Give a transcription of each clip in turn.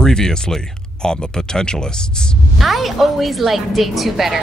Previously on the Potentialists. I always like day two better.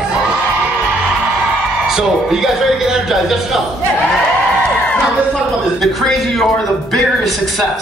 So, are you guys ready to get energized? Yes or no? Yeah. Now, let's talk about this. The crazier you are, the bigger your success.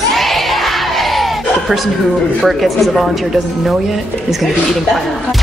The person who Bert gets as a volunteer doesn't know yet is going to be eating fire.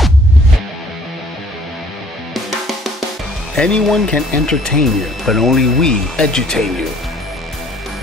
Anyone can entertain you, but only we edutain you.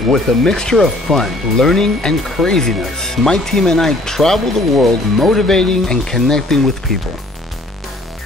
With a mixture of fun, learning, and craziness, my team and I travel the world motivating and connecting with people.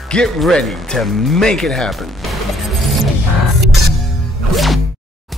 Get ready to make it happen.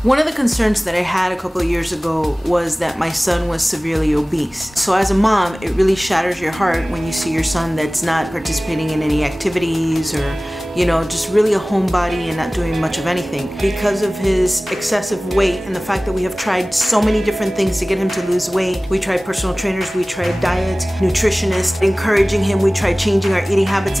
One of the concerns that I had a couple of years ago was that my son was severely obese. So as a mom, it really shatters your heart when you see your son that's not participating in any activities or you know, just really a homebody and not doing much of anything. Because of his excessive weight and the fact that we have tried so many different things to get him to lose weight. We tried personal trainers, we tried diets, nutritionists, encouraging him, we tried changing our eating habits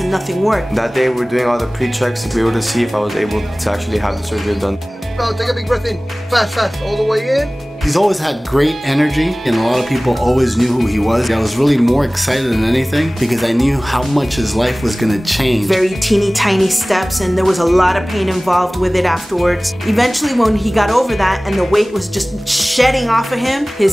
and nothing worked. That day we're doing all the pre-checks to be able to see if I was able to actually have the surgery done. Now, take a big breath in. Fast, fast, all the way in. He's always had great energy, and a lot of people always knew who he was. I was really more excited than anything because I knew how much his life was gonna change. Very teeny tiny steps, and there was a lot of pain involved with it afterwards. Eventually, when he got over that and the weight was just shedding off of him, his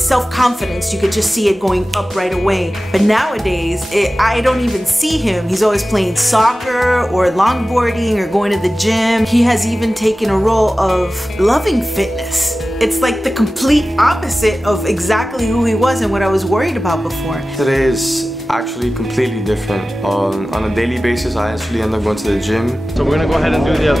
self confidence, you could just see it going up right away. But nowadays, it, I don't even see him. He's always playing soccer or longboarding or going to the gym. He has even taken a role of loving fitness. It's like the complete opposite of exactly who he was and what I was worried about before. Today is actually completely different. Um, on a daily basis, I actually end up going to the gym. So we're gonna go ahead and do the, uh,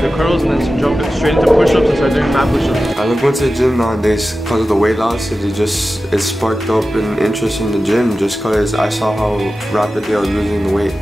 the curls and then jump straight into push-ups and start doing mat push-ups. I love going to the gym nowadays because of the weight loss. It just it sparked up an interest in the gym just because I saw how rapidly I was losing the weight.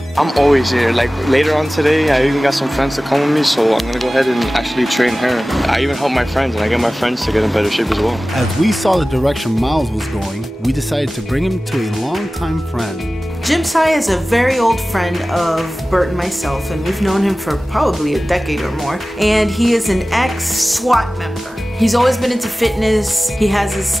I'm always here. Like later on today, I even got some friends to come with me, so I'm gonna go ahead and actually train her. I even help my friends, and I get my friends to get in better shape as well. As we saw the direction Myles was going, we decided to bring him to a longtime friend. Jim Sayih is a very old friend of Bert and myself, and we've known him for probably a decade or more. And he is an ex SWAT member. He's always been into fitness. He has this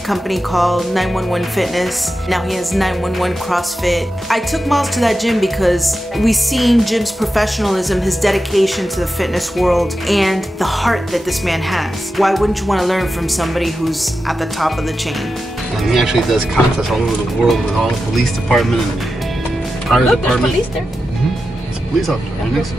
company called 911 Fitness. Now he has 911 CrossFit. I took Myles to that gym because we seen Jim's professionalism, his dedication to the fitness world, and the heart that this man has. Why wouldn't you want to learn from somebody who's at the top of the chain? And he actually does contests all over the world with all the police department and fire Look, there's police there. Mm-hmm. It's a police officer. right next to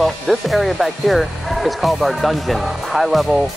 Well, this area back here is called our dungeon. High level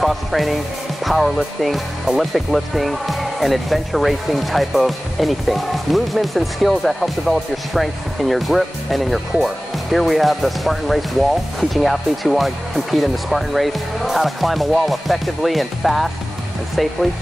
cross training, powerlifting, Olympic lifting, and adventure racing type of anything. Movements and skills that help develop your strength in your grip and in your core. Here we have the Spartan Race wall, teaching athletes who want to compete in the Spartan Race how to climb a wall effectively and fast and safely.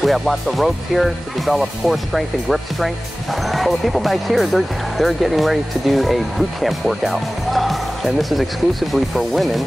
We have lots of ropes here to develop core strength and grip strength. Well, the people back here, they're, they're getting ready to do a boot camp workout. And this is exclusively for women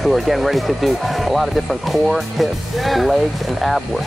who are getting ready to do a lot of different core, hip, legs, and ab work.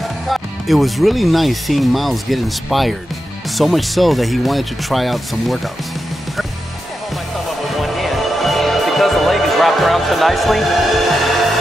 It was really nice seeing Myles get inspired, so much so that he wanted to try out some workouts. I can't hold myself up with one hand. Because the leg is wrapped around so nicely,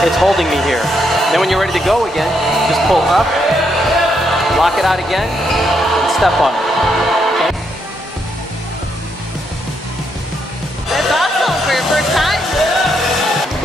it's holding me here. Then when you're ready to go again, just pull up, lock it out again, and step on it.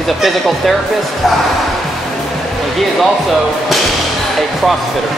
He's a physical therapist, and he is also a CrossFitter.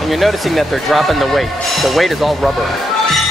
And you're noticing that they're dropping the weight. The weight is all rubber,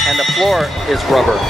and the floor is rubber.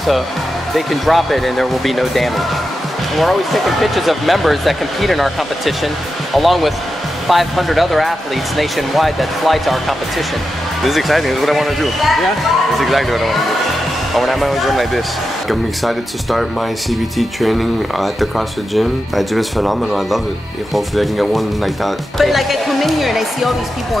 So they can drop it and there will be no damage. And we're always taking pictures of members that compete in our competition, along with 500 other athletes nationwide that fly to our competition. This is exciting. This is what I want to do. Yeah. This is exactly what I want to do. I want to have my own gym like this. I'm excited to start my CBT training at the CrossFit gym. That gym is phenomenal. I love it. Hopefully I can get one like that. But like I come in here and I see all these people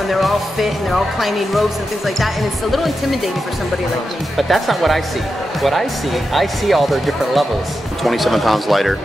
and they're all fit and they're all climbing ropes and things like that and it's a little intimidating for somebody like me. But that's not what I see. What I see, I see all their different levels. 27 pounds lighter.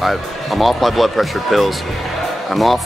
I, I'm off my blood pressure pills. I'm off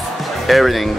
everything.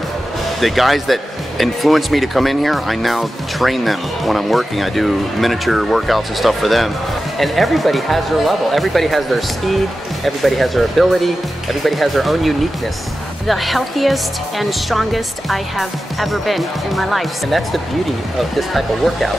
The guys that influenced me to come in here, I now train them when I'm working. I do miniature workouts and stuff for them. And everybody has their level. Everybody has their speed. Everybody has their ability. Everybody has their own uniqueness. The healthiest and strongest I have ever been in my life. And that's the beauty of this type of workout.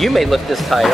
You may lift this tire,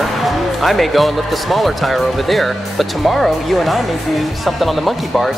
I may go and lift the smaller tire over there, but tomorrow you and I may do something on the monkey bars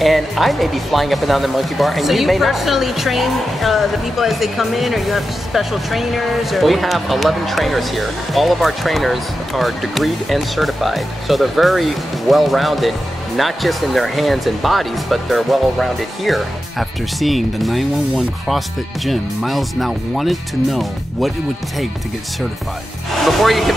and I may be flying up and down the monkey bar, and so you, you may personally train uh, the people as they come in, or you have special trainers? Or We have 11 trainers here. All of our trainers are degreed and certified, so they're very well-rounded, not just in their hands and bodies, but they're well-rounded here. After seeing the 911 CrossFit gym, Myles now wanted to know what it would take to get certified. Before you can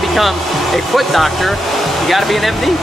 become a foot doctor, you got to be an MD.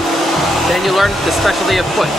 Then you learn the specialty of foot.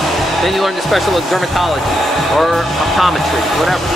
Then you learn the specialty of dermatology or optometry, whatever.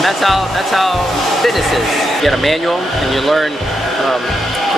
And that's how that's how fitness is. You get a manual and you learn um,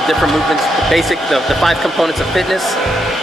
the different movements, the basic, the, the five components of fitness,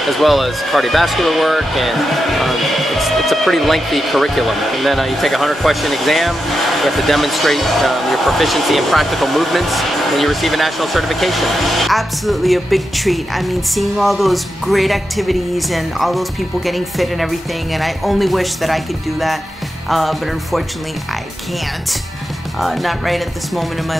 as well as cardiovascular work, and um, it's, it's a pretty lengthy curriculum. And then uh, you take a 100 question exam, you have to demonstrate um, your proficiency in practical movements, and you receive a national certification. absolutely a big treat. I mean, seeing all those great activities and all those people getting fit and everything, and I only wish that I could do that, uh, but unfortunately, I can't. Uh, not right at this moment in my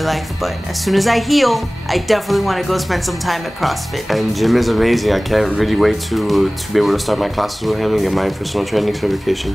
life, but as soon as I heal, I definitely want to go spend some time at CrossFit. And Jim is amazing. I can't really wait to to be able to start my classes with him and get my personal training certification.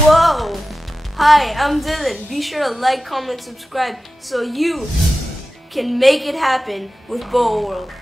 Whoa! Hi, I'm Dylan. Be sure to like, comment, subscribe so you can make it happen with BOWA World.